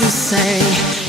to say?